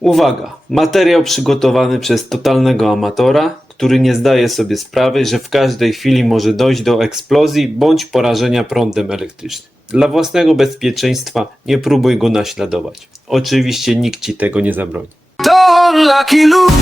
Uwaga! Materiał przygotowany przez totalnego amatora, który nie zdaje sobie sprawy, że w każdej chwili może dojść do eksplozji bądź porażenia prądem elektrycznym. Dla własnego bezpieczeństwa nie próbuj go naśladować. Oczywiście nikt ci tego nie zabroni. To Lucky Luke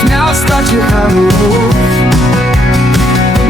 z miasta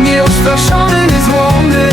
Nieustraszony, niezłomny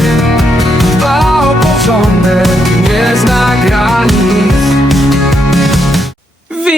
Dba o porządek Nie zna granic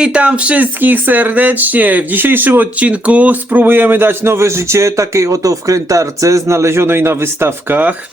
Witam wszystkich serdecznie! W dzisiejszym odcinku spróbujemy dać nowe życie takiej oto wkrętarce znalezionej na wystawkach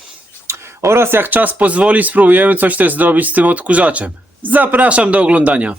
oraz jak czas pozwoli spróbujemy coś też zrobić z tym odkurzaczem. Zapraszam do oglądania.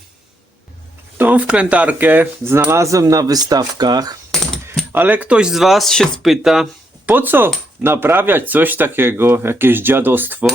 Tą wkrętarkę znalazłem na wystawkach, ale ktoś z Was się spyta, po co naprawiać coś takiego, jakieś dziadostwo,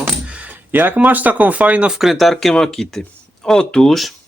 jak masz taką fajną wkrętarkę Makity. Otóż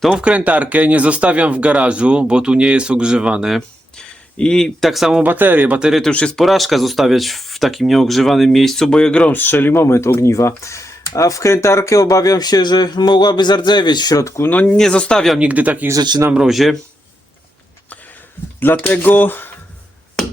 Tą wkrętarkę nie zostawiam w garażu, bo tu nie jest ogrzewane. I tak samo baterie. Baterie to już jest porażka zostawiać w takim nieogrzewanym miejscu, bo je grom strzeli moment ogniwa. A wkrętarkę obawiam się, że mogłaby zardzewieć w środku. No nie zostawiam nigdy takich rzeczy na mrozie. Dlatego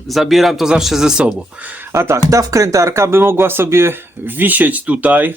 zabieram to zawsze ze sobą. A tak, ta wkrętarka by mogła sobie wisieć tutaj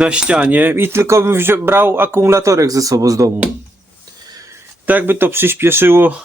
na ścianie i tylko bym brał akumulatorek ze sobą z domu. Tak by to przyspieszyło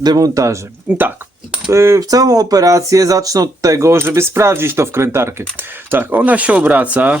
demontaże. I tak, yy, całą operację zacznę od tego, żeby sprawdzić tą wkrętarkę. Tak, ona się obraca.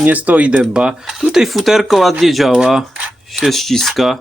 Nie stoi dęba. Tutaj futerko ładnie działa. Się ściska.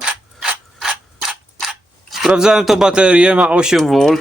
Sprawdzałem to baterię, ma 8V.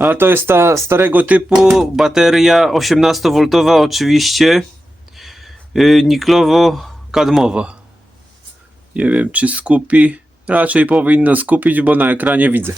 A to jest ta starego typu bateria 18V oczywiście yy, niklowo-kadmowa. Nie wiem czy skupi. Raczej powinno skupić, bo na ekranie widzę.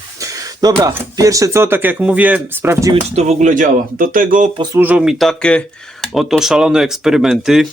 Dobra, pierwsze co, tak jak mówię, sprawdzimy czy to w ogóle działa. Do tego posłużą mi takie oto szalone eksperymenty.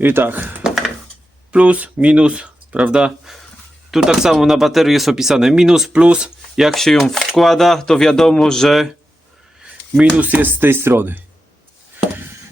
I tak, plus, minus, prawda? Tu tak samo na baterii jest opisane minus, plus. Jak się ją wkłada, to wiadomo, że minus jest z tej strony.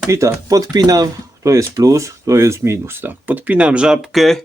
I tak, podpinam, to jest plus, to jest minus. Tak, podpinam żabkę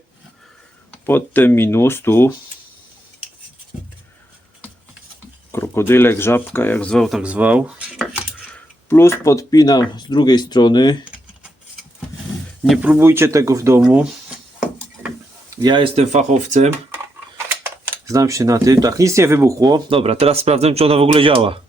pod ten minus tu. Krokodylek, żabka, jak zwał, tak zwał. Plus podpinam z drugiej strony. Nie próbujcie tego w domu. Ja jestem fachowcem. Znam się na tym. Tak, nic nie wybuchło. Dobra, teraz sprawdzę, czy ona w ogóle działa.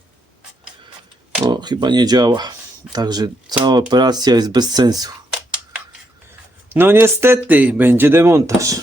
O, chyba nie działa. Także cała operacja jest bez sensu. No niestety, będzie demontaż.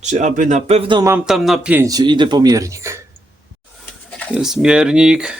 Czy aby na pewno mam tam napięcie? Idę po miernik. Jest miernik.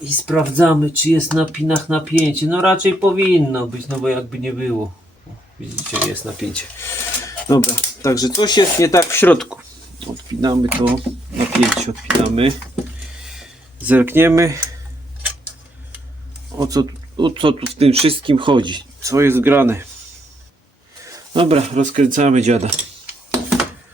I sprawdzamy, czy jest na pinach napięcie. No raczej powinno być, no bo jakby nie było. Widzicie, jest napięcie. Dobra, także coś jest nie tak w środku. Odpinamy to, napięcie odpinamy. Zerkniemy o co, o co tu w tym wszystkim chodzi. Co jest grane. Dobra, rozkręcamy dziada.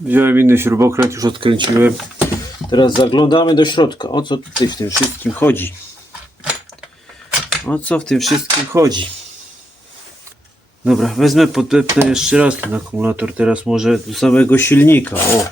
Wziąłem inny śrubokręt, już odkręciłem. Teraz zaglądamy do środka. O co tutaj w tym wszystkim chodzi? O co w tym wszystkim chodzi? Dobra, wezmę, podepnę jeszcze raz ten akumulator, teraz może do samego silnika, o.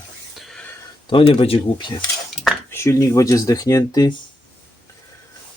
To nie będzie głupie. Silnik będzie zdechnięty.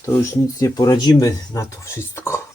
To już nic nie poradzimy na to wszystko.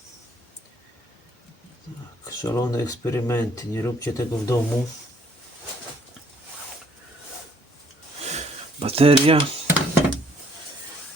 Tak, szalone eksperymenty, nie róbcie tego w domu. Bateria.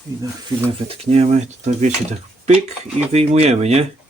I na chwilę wetkniemy, to tak wiecie, tak pyk i wyjmujemy, nie?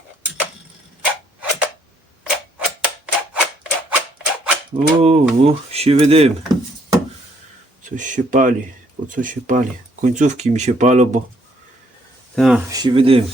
Uuu, siwy dym. Coś się pali. Po co się pali? Końcówki mi się palą, bo... Tak, siwy dym.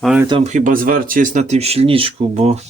Ale tam chyba zwarcie jest na tym silniczku, bo...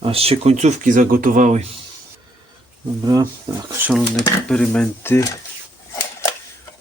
Aż się końcówki zagotowały. Dobra, tak, szalone eksperymenty.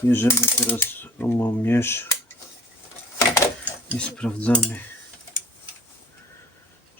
Bierzemy teraz omomierz i sprawdzamy.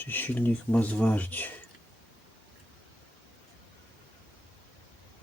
Czy silnik ma zwarcie?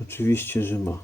Oczywiście, że ma.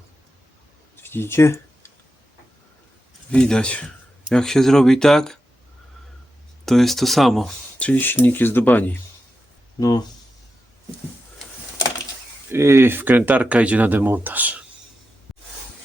Widzicie? Widać. Jak się zrobi tak, to jest to samo. Czyli silnik jest do bani. No. I wkrętarka idzie na demontaż.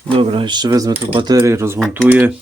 Dobra, jeszcze wezmę tu baterię, rozmontuję.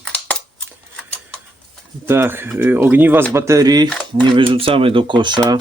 Tak, y, ogniwa z baterii nie wyrzucamy do kosza.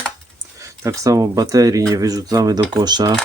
Tak samo baterii nie wyrzucamy do kosza.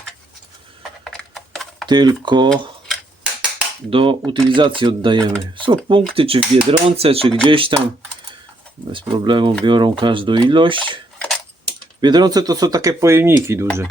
Tylko do utylizacji oddajemy. Są punkty, czy w Biedronce, czy gdzieś tam. Bez problemu biorą każdą ilość. W Biedronce to są takie pojemniki duże.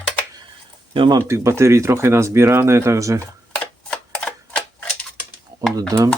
Ja mam tych baterii trochę nazbierane, także oddam.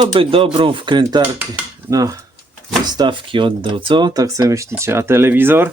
Kto by dobrą wkrętarkę na wystawki oddał, co? Tak sobie myślicie. A telewizor?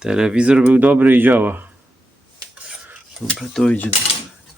Telewizor był dobry i działa. Dobra, to idzie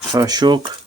hasiok.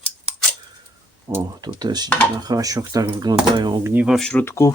O, to też idzie na hasiok. Tak wyglądają ogniwa w środku.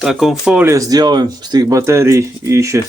Taką folię zdjąłem z tych baterii i się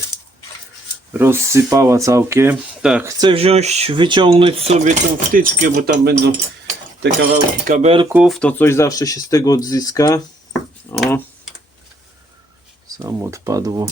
rozsypała całkiem. Tak, chcę wziąć, wyciągnąć sobie tą wtyczkę, bo tam będą te kawałki kabelków. To coś zawsze się z tego odzyska. O, samo odpadło.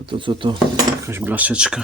A to co to? Jakaś blaszeczka.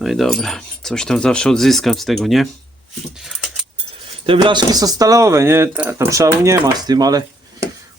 No i dobra, coś tam zawsze odzyskam z tego, nie? Te blaszki są stalowe, nie? Ta- Tam szału nie ma z tym, ale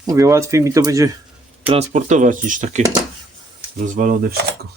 mówię, łatwiej mi to będzie transportować niż takie rozwalone wszystko.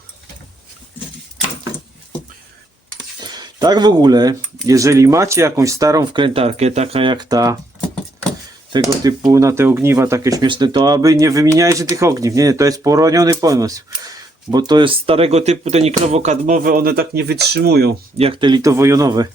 Tak w ogóle, jeżeli macie jakąś starą wkrętarkę, taka jak ta, tego typu na te ogniwa takie śmieszne, to aby nie wymieniajcie tych ogniw. Nie, to jest poroniony pomysł. Bo to jest starego typu, te niklowo-kadmowe, one tak nie wytrzymują, jak te litowo-jonowe.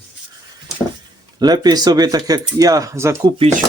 Lepiej sobie, tak jak ja, zakupić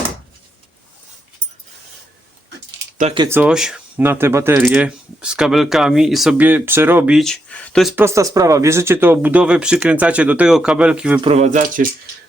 takie coś na te baterie z kabelkami i sobie przerobić. To jest prosta sprawa. Bierzecie tą obudowę, przykręcacie do tego kabelki, wyprowadzacie.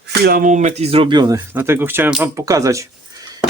Chwila, moment i zrobione. Dlatego chciałem Wam pokazać,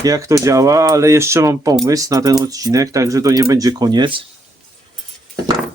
jak to działa, ale jeszcze mam pomysł na ten odcinek, także to nie będzie koniec.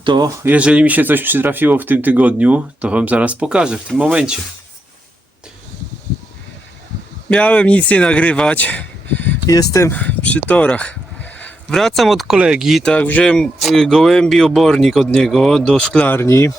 To jeżeli mi się coś przytrafiło w tym tygodniu, to Wam zaraz pokażę w tym momencie. Miałem nic nie nagrywać. Jestem przy torach. Wracam od kolegi, tak, wziąłem y, gołębi obornik od niego do szklarni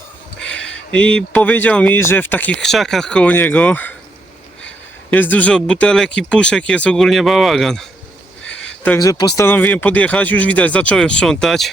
i powiedział mi, że w takich krzakach koło niego jest dużo butelek i puszek, jest ogólnie bałagan. Także postanowiłem podjechać, już widać, zacząłem sprzątać.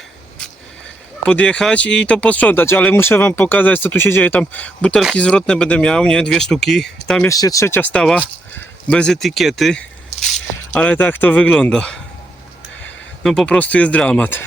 Podjechać i to posprzątać, ale muszę wam pokazać co tu się dzieje. Tam butelki zwrotne będę miał, nie? Dwie sztuki. Tam jeszcze trzecia stała, bez etykiety. Ale tak to wygląda no po prostu jest dramat.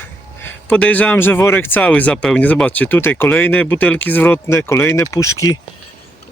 Podejrzewam, że worek cały zapełni. Zobaczcie, tutaj kolejne butelki zwrotne, kolejne puszki.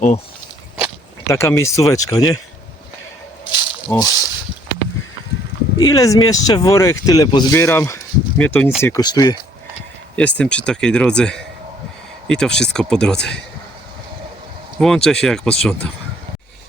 O, taka miejscóweczka, nie? O. Ile zmieszczę w worek, tyle pozbieram. Mnie to nic nie kosztuje. Jestem przy takiej drodze i to wszystko po drodze. Włączę się jak posprzątam.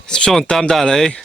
Sprzątam dalej.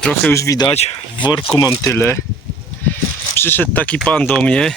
Trochę już widać. W worku mam tyle przyszedł taki pan do mnie,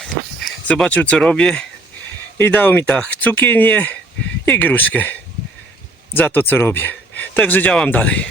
zobaczył co robię i dał mi tak, cukinię i gruszkę za to co robię. Także działam dalej.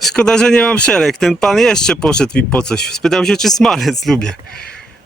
Szkoda, że nie mam szelek. Ten pan jeszcze poszedł mi po coś. Spytał się, czy smalec lubię.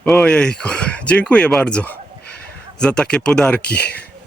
Ojejku, dziękuję bardzo za takie podarki.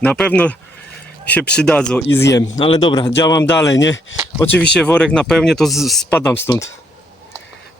Na pewno się przydadzą i zjem. Ale dobra, działam dalej, nie? Oczywiście worek napełnię, to spadam stąd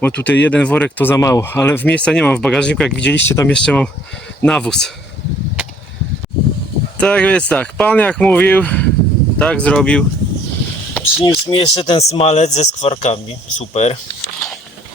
bo tutaj jeden worek to za mało, ale w miejsca nie mam w bagażniku, jak widzieliście tam jeszcze mam nawóz. Tak więc tak, pan jak mówił, tak zrobił. Przyniósł mi jeszcze ten smalec ze skwarkami, super.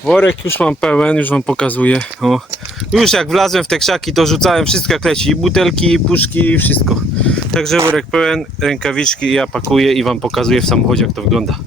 Worek już mam pełen, już wam pokazuję. O. Już jak wlazłem w te krzaki, to rzucałem wszystko jak leci, i butelki, i puszki, i wszystko. Także worek pełen, rękawiczki ja pakuję i wam pokazuję w samochodzie jak to wygląda.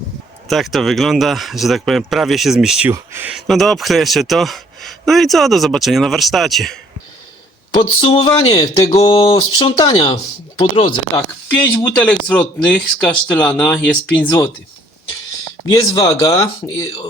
Tak to wygląda, że tak powiem, prawie się zmieścił. No dopchnę jeszcze to. No i co, do zobaczenia na warsztacie. Podsumowanie tego sprzątania po drodze. Tak, 5 butelek zwrotnych z kasztelana jest 5 zł. Jest waga,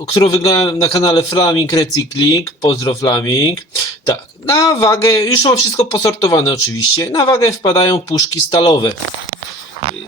którą wyglądałem na kanale Flaming Recycling. Pozdro Flaming. Tak, na wagę, już mam wszystko posortowane oczywiście. Na wagę wpadają puszki stalowe.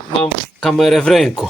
Mam kamerę w ręku,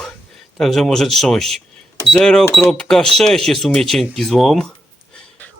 także może trząść. 0,6 jest u mnie cienki złom.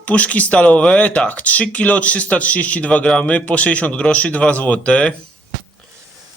Puszki stalowe, tak, 3 kg 332 gramy po 60 groszy, 2 zł.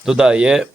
Dodaję.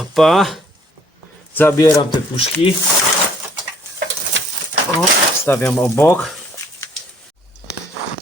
Opa. Zabieram te puszki. O, stawiam obok.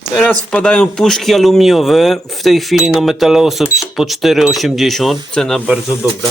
Teraz wpadają puszki aluminiowe. W tej chwili na metaloso po 4,80. Cena bardzo dobra.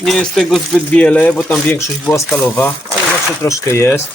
Nie jest tego zbyt wiele, bo tam większość była stalowa, ale zawsze troszkę jest.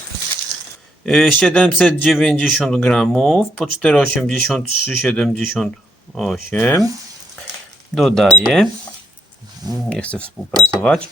Y, 790 gramów po 4,80 3,78. Dodaję. Nie chcę współpracować.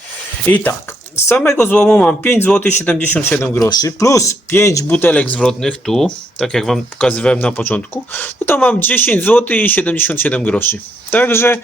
I tak, z samego złomu mam 5 zł 77 groszy plus 5 butelek zwrotnych tu, tak jak wam pokazywałem na początku, no to mam 10 zł i 77 groszy. Także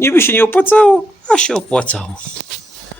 niby się nie opłacało, a się opłacało.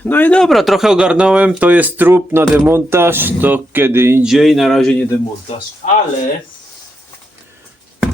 No i dobra, trochę ogarnąłem, to jest trup na demontaż, to kiedy indziej, na razie nie demontaż, ale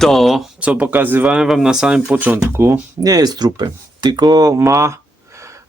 to, co pokazywałem wam na samym początku, nie jest trupem, tylko ma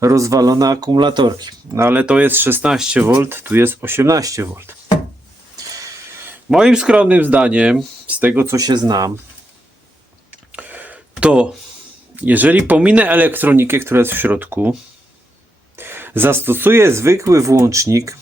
rozwalone akumulatorki. No ale to jest 16 V, tu jest 18 V. Moim skromnym zdaniem, z tego co się znam, to jeżeli pominę elektronikę, która jest w środku, zastosuję zwykły włącznik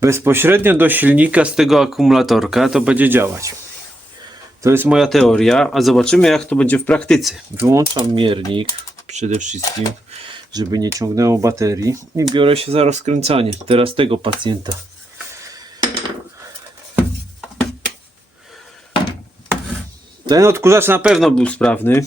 bezpośrednio do silnika z tego akumulatorka, to będzie działać. To jest moja teoria, a zobaczymy jak to będzie w praktyce. Wyłączam miernik przede wszystkim, żeby nie ciągnęło baterii i biorę się za rozkręcanie teraz tego pacjenta. Ten odkurzacz na pewno był sprawny,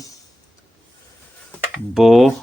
bo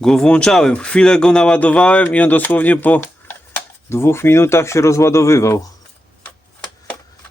go włączałem. Chwilę go naładowałem i on dosłownie po dwóch minutach się rozładowywał.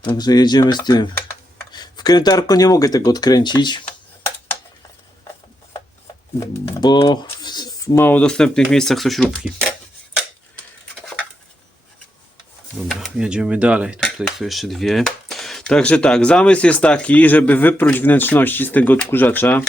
Także jedziemy z tym. Wkrętarko nie mogę tego odkręcić, bo w mało dostępnych miejscach są śrubki. Dobra, jedziemy dalej. Tutaj są jeszcze dwie. Także tak, zamysł jest taki, żeby wypróć wnętrzności z tego odkurzacza.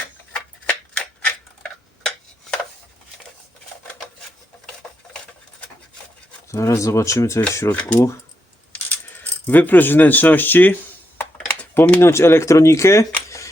Zaraz zobaczymy co jest w środku. Wypróć wnętrzności, pominąć elektronikę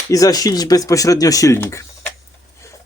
i zasilić bezpośrednio silnik.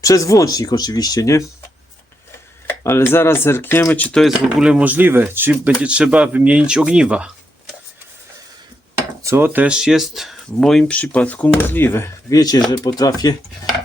Przez włącznik oczywiście, nie? Ale zaraz zerkniemy, czy to jest w ogóle możliwe. Czy będzie trzeba wymienić ogniwa. Co też jest w moim przypadku możliwe. Wiecie, że potrafię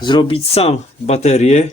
zrobić sam baterię.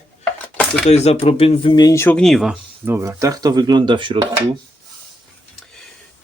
Co to jest za problem wymienić ogniwa. Dobra, tak to wygląda w środku.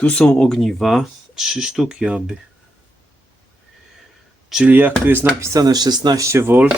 Tu są ogniwa. Trzy sztuki aby. Czyli jak tu jest napisane 16V,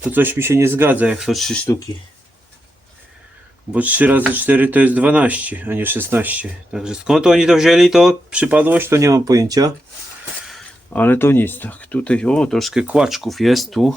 to coś mi się nie zgadza, jak są trzy sztuki. Bo 3 razy 4 to jest 12, a nie 16. Także skąd oni to wzięli, to przypadłość, to nie mam pojęcia. Ale to nic, tak. Tutaj, o, troszkę kłaczków jest tu.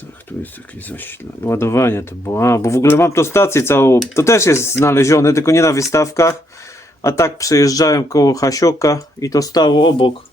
Tak, tu jest jakieś zasilanie. Ładowanie to było. A, bo w ogóle mam to stację całą. To też jest znalezione, tylko nie na wystawkach. A tak przejeżdżałem koło Hasioka i to stało obok.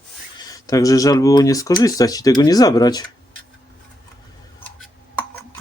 Także żal było nie skorzystać i tego nie zabrać.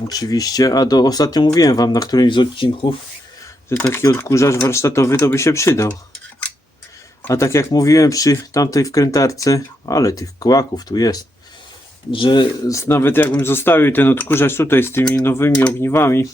Oczywiście, a do ostatnio mówiłem wam na którymś z odcinków, że taki odkurzacz warsztatowy to by się przydał. A tak jak mówiłem przy tamtej wkrętarce, ale tych kłaków tu jest, że nawet jakbym zostawił ten odkurzacz tutaj z tymi nowymi ogniwami,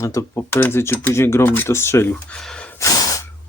no to prędzej czy później grom by to strzelił.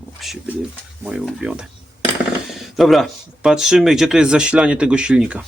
O, siebie, moje ulubione. Dobra, patrzymy gdzie tu jest zasilanie tego silnika.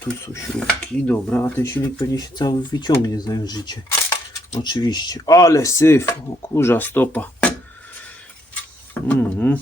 Tu są śrubki, dobra, a ten silnik pewnie się cały wyciągnie zająć życie. Oczywiście, ale syf, o kurza stopa. Mhm.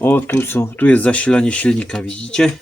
O, tu są, tu jest zasilanie silnika, widzicie?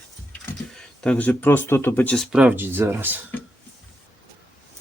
Także prosto to będzie sprawdzić zaraz.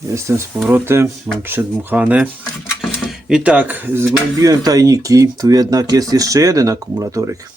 Jestem z powrotem, mam przedmuchane. I tak, zgłębiłem tajniki, tu jednak jest jeszcze jeden akumulatorek.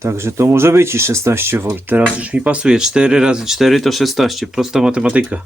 Także to może być i 16V. Teraz już mi pasuje. 4 razy 4 to 16. Prosta matematyka.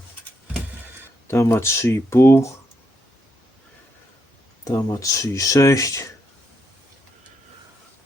Ta ma 3,5. Ta ma 3,6.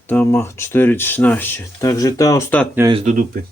Ta ma 4,13. Także ta ostatnia jest do dupy.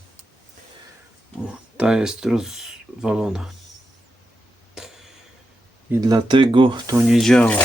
O, ta jest rozwalona. I dlatego to nie działa.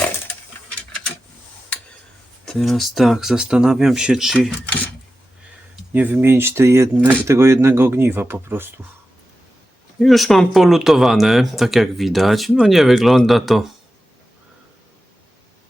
Teraz tak, zastanawiam się, czy nie wymienić tej jedne, tego jednego ogniwa po prostu. Już mam polutowane, tak jak widać. No nie wygląda to.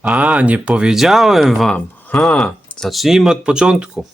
A, nie powiedziałem wam. Ha, zacznijmy od początku.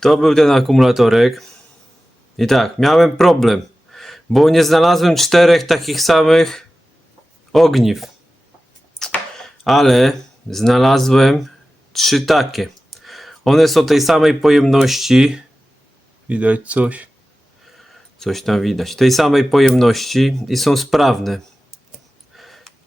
To był ten akumulatorek. I tak, miałem problem, bo nie znalazłem czterech takich samych ogniw. Ale znalazłem trzy takie. One są tej samej pojemności. Widać coś? Coś tam widać. Tej samej pojemności i są sprawne.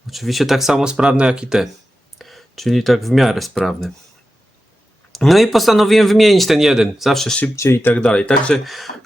Oczywiście tak samo sprawne jak i te. Czyli tak w miarę sprawne. No i postanowiłem wymienić ten jeden. Zawsze szybciej i tak dalej. Także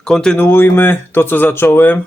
kontynuujmy to, co zacząłem.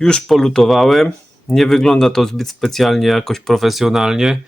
Już polutowałem. Nie wygląda to zbyt specjalnie, jakoś profesjonalnie,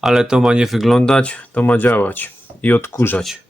ale to ma nie wyglądać, to ma działać i odkurzać.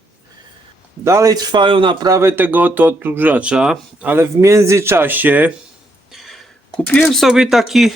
Dalej trwają naprawy tego oto odkurzacza, ale w międzyczasie kupiłem sobie taki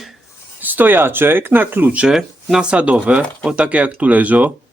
stojaczek na klucze nasadowe, o takie jak tu leżą,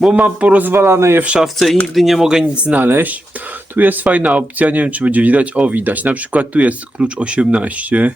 bo mam porozwalane je w szafce i nigdy nie mogę nic znaleźć. Tu jest fajna opcja, nie wiem czy będzie widać, o widać, na przykład tu jest klucz 18,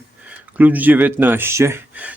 klucz 19,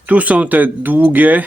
tu są te długie,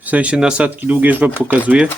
w sensie nasadki długie, już wam pokazuję.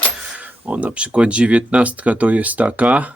O, na przykład 19 to jest taka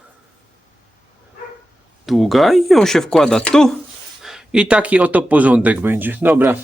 długa i ją się wkłada tu i taki oto porządek będzie. Dobra,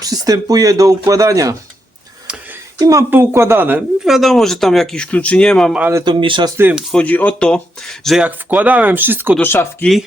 przystępuję do układania. I mam poukładane. Wiadomo, że tam jakichś kluczy nie mam, ale to mniejsza z tym. Chodzi o to, że jak wkładałem wszystko do szafki,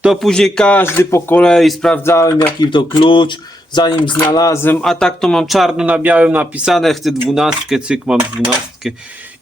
to później każdy po kolei sprawdzałem jaki to klucz, zanim znalazłem, a tak to mam czarno na białym napisane, chcę dwunastkę, cyk mam dwunastkę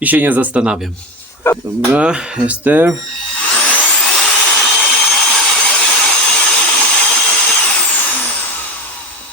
i się nie zastanawiam. Dobra, jestem.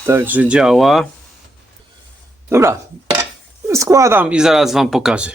Także działa. Dobra, składam i zaraz wam pokażę.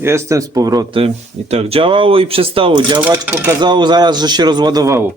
Jestem z powrotem i tak działało i przestało działać. Pokazało zaraz, że się rozładowało.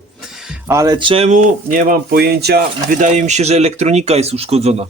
Ale czemu? Nie mam pojęcia. Wydaje mi się, że elektronika jest uszkodzona.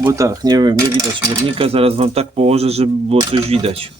Bo tak, nie wiem, nie widać miernika. Zaraz wam tak położę, żeby było coś widać.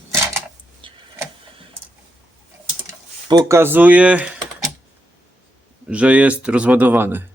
Pokazuje, że jest rozładowane.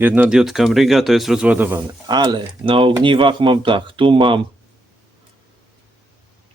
Jedna diodka mryga, to jest rozładowane. Ale na ogniwach mam tak. Tu mam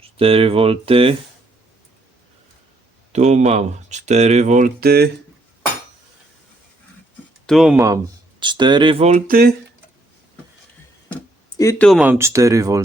4 V. Tu mam 4 V. Tu mam 4 V. I tu mam 4 V.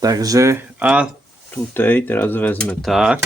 Także, a tutaj teraz wezmę tak.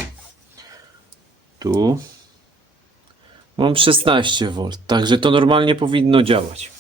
Tu. Mam 16 V. Także to normalnie powinno działać.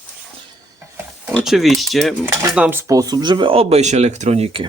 Oczywiście znam sposób, żeby obejść elektronikę.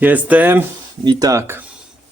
Jestem i tak.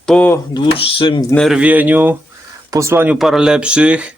Po dłuższym wnerwieniu, posłaniu par lepszych,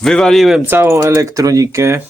wywaliłem całą elektronikę.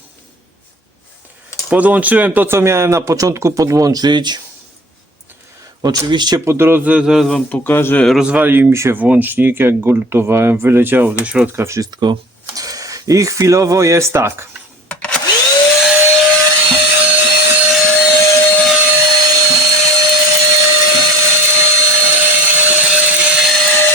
Podłączyłem to, co miałem na początku podłączyć. Oczywiście po drodze, zaraz wam pokażę, rozwalił mi się włącznik, jak go lutowałem, wyleciało ze środka wszystko. I chwilowo jest tak.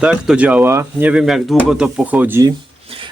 Tak to działa. Nie wiem jak długo to pochodzi.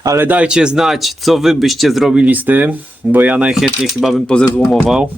Ale dajcie znać, co wy byście zrobili z tym, bo ja najchętniej chyba bym to zezłomował.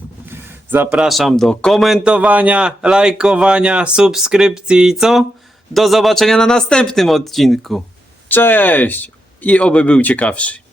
Zapraszam do komentowania, lajkowania, subskrypcji i co? Do zobaczenia na następnym odcinku. Cześć! I oby był ciekawszy.